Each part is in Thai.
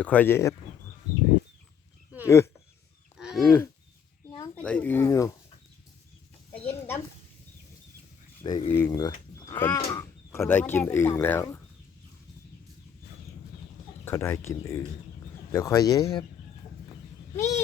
ดี๋ยวค่อยเย็บเนี่ยเออเอ้ยน้องกระได้ดูกอึงเอาจะเย็นดได้อึงเลยำเขาอ่าเขาได้กินอึงแล้ว เขาได้กินอึงเดี๋ยวค่อยเย็บนี่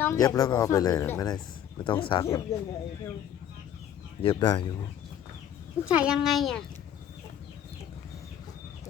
น้องเย็บแล้วก็เอาไปเลยนะไม่ได้ไม่ต้องซักหรเย็อบกยังไงเร็วเย็บได้อยู่ใส่ยังไงอะ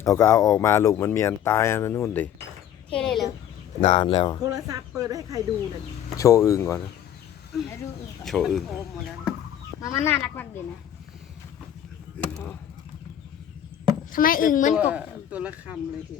เอาก็เอาออกมาลูกมันมีอันตายอันนั้นนู่นดิ เทเลยเหรอนานแล้ว โทรศัพท์เปิดให้ใครดูเนี่ยโชว์อึงก่อนนะ แล้วดูอึ่งก่อนโชว์อึงโอมหมดแล้วมามันน่ารักมากเลยนะทำไมอึ่งเหมือนกบตัวตัวละคำเลยที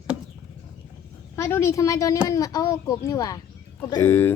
มาดูดิทำไมตัวนี้มันเหมือนโอ้กบนี่หว่ากบเป็นอึง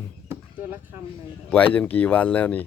ตัวละคำเลยไว้จนกี่วันแล้วนี่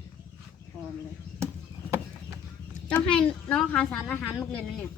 พร้อมเลยต้องให้น้องขาสารอาหารลูกเรียนนะเนี่ย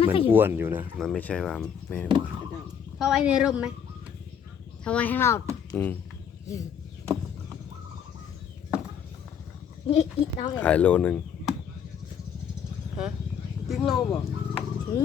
มันก็ยู่อ้วนอยู่นะ มันไม่ใช่ว่าไม่อ้วนกระดัง เพราะไว้ในร่มไหมทำไว้ข้างนอกอืมนี่อีน้องเอ๋ขายโลหนึ่งฮะจิ้งโลบอกถึง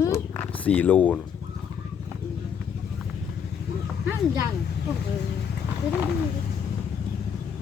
สี่โลน่ะห้างจังโอ้โหดูดูดู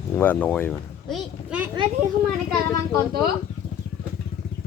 ดูว่าน้อยมัน เฮ้ยแม่แม่ที่เข้ามาในกะละมังก่อนโต๊ะ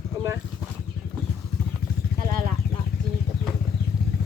เอามากะละละละกินกับมือ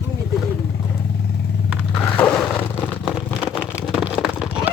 ไม่มีตัวอื่น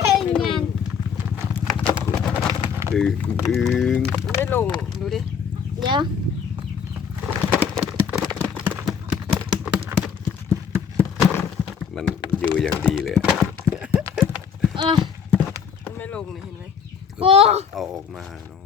เอ้ยงาน อึงอึงมันไม่ลง ดูดิ เดี๋ยวมันอยู่อย่างดีเลยอะเออมันไม่ลงเลยเห็นไหมโอ้เอาออกมาเนาะ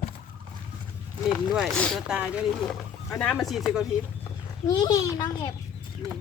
เหม็นด้วยมีตัวตายด้วยดิพี่เอาน้ำมาฉีดสิก่อนพี่นี่น้องเก็บเหม็น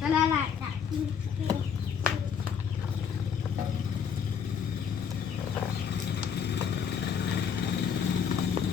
กะละละจะกิน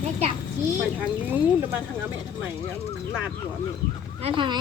ไม่จับชี้ ไปทางนู้นจะมาทางอาเมะทำไมเอาลาดหัวเมะแล้วทางไหน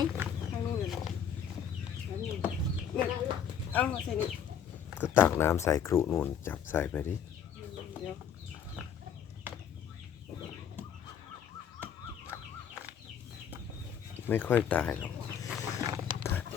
ทางนู้นเลยทางนู้นเนี่ยเอามาใส่นี่ก็ตักน้ำใส่ครุนูนจับใส่ไปดิเดี๋ยวไม่ค่อยตายหรอก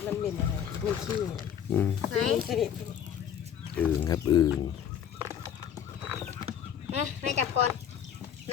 มันเหม็นอะไรมันขี้เนี่ยอืมไหนใส่นี่อึงครับอึงเอ๊ะไม่จับก่อน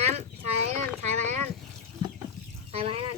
น้ำใช้นั่นใช้ไม้นั่นใช้ไม้นั่น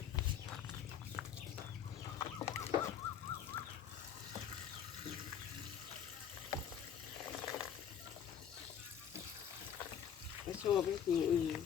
ไปโชว์ไปกินอื่น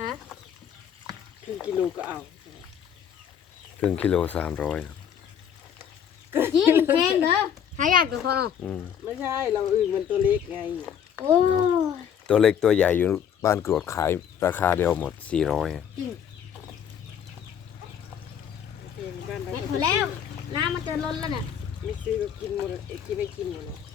ฮะครึ่งกิโลก็เอาครึ่งกิโลสามร้อยยิงเพลงเด้อหายากตัวคนอะอืมไม่ใช่เราอื่นมันตัวเล็กไง โอ้ย ตัวเล็กตัวใหญ่อยู่บ้านกรวดขายราคาเดียวหมดสี่ร้อยจริงเพลงบ้านเราเม็ดพอแล้ว น้ำมันจะล้นแล้วเนี่ยไม่ซื้อก็กินหมดเอ้ยกินไม่กินหมดเลย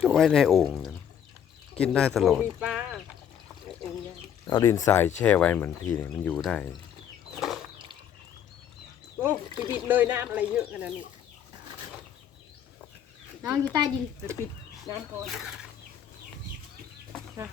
ก็ไว้ในโอ่งนั้นกินได้ตลอด มีปลาไอ้เองยังเอาดินทรายแช่ไว้เหมือนพี่เนี่ยมันอยู่ได้ โอ้ไปปิดเลยน้ำอะไรเยอะขนาดนี้น้องอยู่ใต้ดิน ไปปิดน้ำก่อนนะ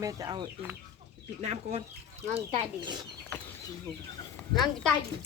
แม่จะเอาเองไปปิดน้ำก่อนน้องอยู่ใต้ดินน้องอยู่ใต้ดิน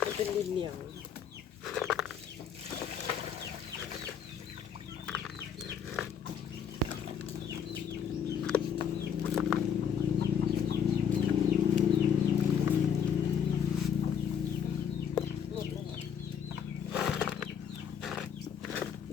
มันเป็นดินเหนียว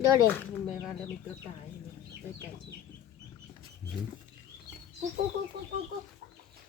เดี๋ยวเดี๋ยวมันไม่ว่าแล้วมีตัวตายเลยไปไก่ จริงกุ๊กกุ๊กกุ๊กกุ๊กกุ๊ก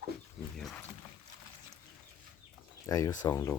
กุ๊กนี่ครับได้อยู่สองโล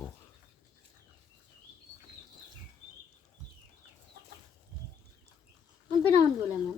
มันไปนอนอยู่เลยมัน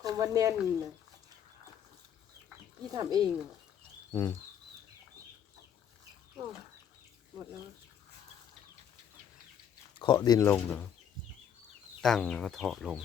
คงว่าแน่นนะพี่ทำเองเหรออืมอ๋อหมดแล้ว เคาะดินลงเนาะ ตั้งแล้วก็เทาะลง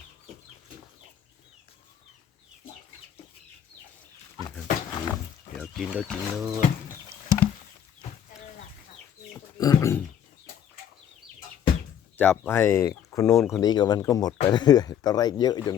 นี่ครับอืมเดี๋ยวกินแล้วกินเนื้อจับให้คนนู้นคนนี้กับมันก็หมดไปเรื่อยตอนแรกเยอะจน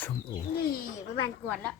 ส้มโอนี่ไปบ้านมันกวนแล้ว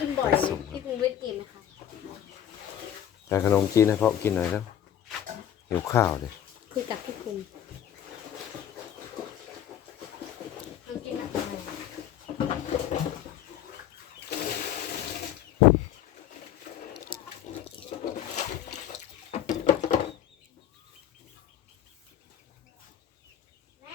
กินบ่อยไหมที่กรุงเทพกินไหมคะแต่ขนมจีนให้พ่อกินหน่อยแล้วหิวข้าวเลยคุยกับพี่คุณน้ำจิ้มอะไร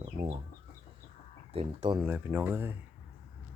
มะม่วง เต็มต้นเลยพี่น้องเอ้ย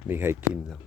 มีใครกินหรอก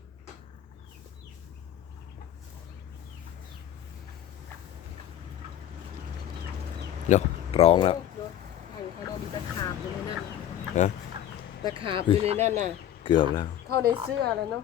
เนาะร้องแล้วทางขนมตะขาบอยู่ในนั้นฮะตะขาบอยู่ในนั้นน่ะ เกือบแล้ว เข้าในเสื้อแล้วเนาะ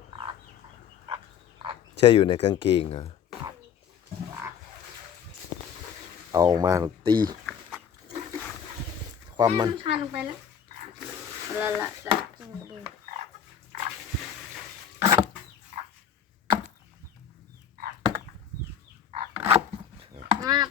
ใช่อยู่ในกางเกงเหรอ เอาออกมาตี ความมันทานลงไปแล้ว ละละละจิ้มกระดูกอาบ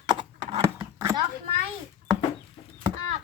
ดอกไม้อาบ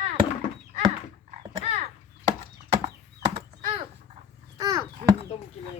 อาบอาบอาบอาบอาบต้มกินเลย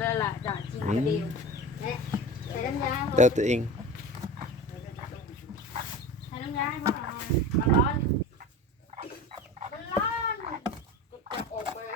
ละละจ้ะจิ้มกระดูกและใส่น้ำยา แต่ตัวเอง ใส่น้ำยาให้พ่อหน่อยมันร้อนมันร้อน ก็ออกมา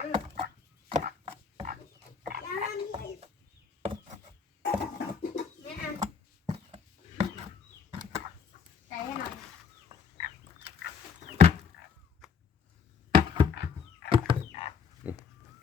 ใส่ให้หน่อย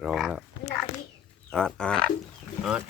ร้องแล้ว นี่นะกะทิ อาร์ตอาร์ตอาร์ต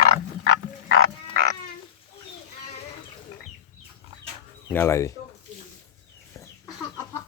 งานอะไรดิเอาพอ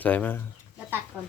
ใส่มาเราตัดก่อน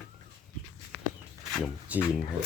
ขนมจีนครับ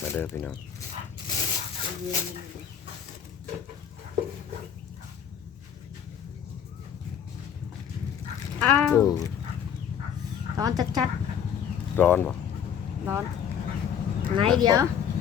มาเด้อพี่น้องอ้าวโอ้ ร้อนจัดจัดร้อนป่ะๆร้อน ไหนเดี๋ยว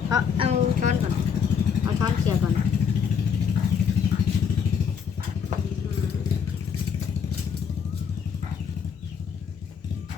เอาเอาช้อนก่อนเอาช้อนเขี่ยก่อน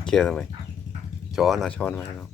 เคลียร์ทำไมช้อนเอาช้อนมาให้เรา